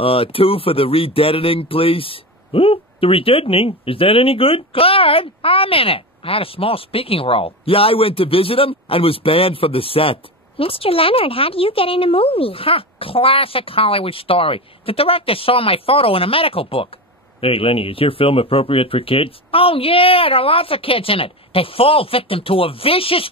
Uh, two for the redeadening, please. Huh? The redeadening? Is that any good? Good. I'm in it. I had a small speaking role. Yeah, I went to visit him and was banned from the set. Mr. Leonard, how do you get in a movie? Huh. Classic Hollywood story. The director saw my photo in a medical book. Hey, Lenny, is your film appropriate for kids? Oh, yeah, there are lots of kids in it. They fall victim to a vicious...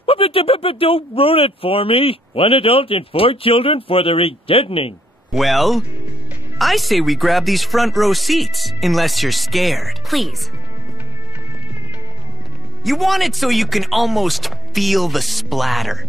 Don't ruin it for me. One adult and four children for the redeadening. Well, I say we grab these front row seats, unless you're scared. Please. You want it so you can almost feel the splatter.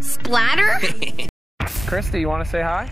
Splatter? Kristi, you want to say hi?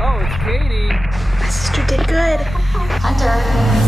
Oh, it's Katie. My sister did good. Hunter.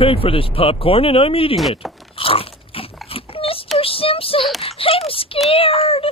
Paid for this popcorn and I'm eating it. Mr. Simpson, I'm scared.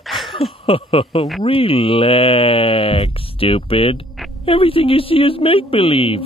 Relax, stupid. Everything you see is make believe.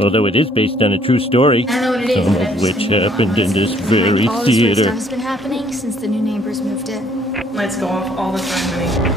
Although it is based on a true story, I don't know what it is, some but I of which know that happened in this very all this weird theater. stuff has been happening since the new neighbors moved in. Lights go off all the time, honey.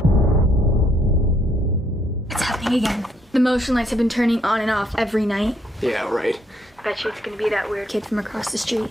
It's happening again. The motion lights have been turning on and off every night. Yeah, right. I bet you it's gonna be that weird kid from across the street.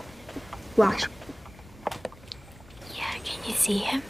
Watch. Yeah, can you see him?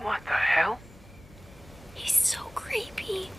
What the hell? He's so creepy.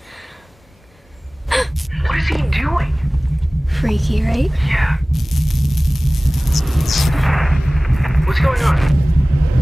What is he doing? Freaky, right? Yeah. What's going on?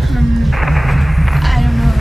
Um, I don't know.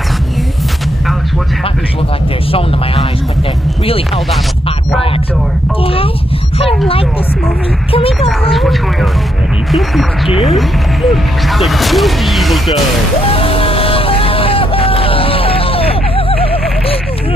It's weird. Alex, what's Buttons happening? look like they're sewn to my eyes, but they're really held on with hot wax. door. Dad, I don't like this movie. Can we go home? what's going on? Honey, don't be scared. Look, the kill the evil guy.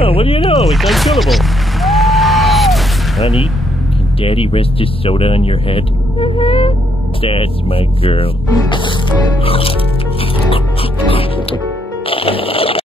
Oh, what do you know? It's unkillable. Honey, can Daddy rest his soda on your head? Mm-hmm. That's my girl.